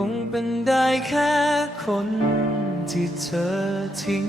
คงเป็นได้แค่คนที่เธอทิ้ง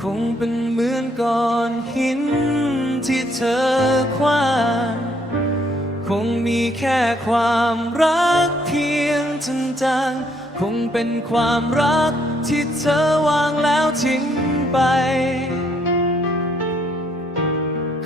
คงเป็นเหมือนก้อนหินที่เธอคว้างคงมีแค่ความรักเพียงจนจางคงเป็นความรักที่เธอวางแล้วทิ้งไป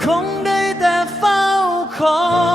คงได้แต่เฝ้าคอย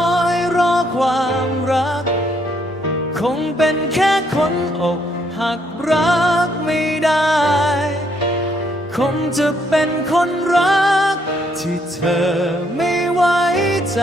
คงเป็นแค่คนอกหักรักไม่ได้ คงจะเป็นคนรัก ที่เธอไม่ไว้ใจ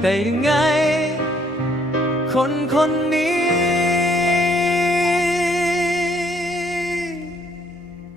แต่ยังไง คนคนนี้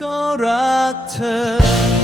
ก็รักเธอ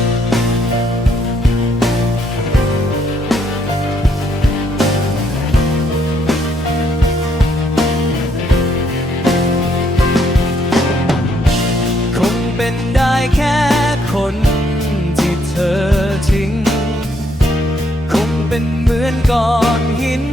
อนก่อนหิน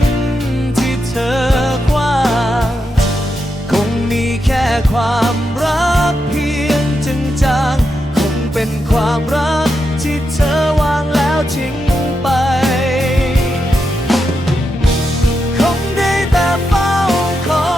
ที่เธอกว้างคงมีแค่ความรักเพียงจงจางคงเป็นความรักที่เธอวางแล้วทิ้งไป คงได้แต่เฝ้าคอ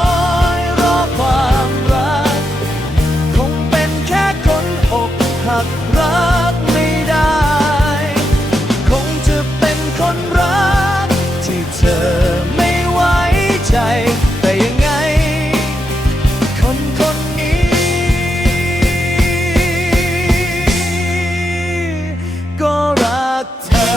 ยรอความรัก คงเป็นแค่คนอกหัก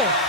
Yeah.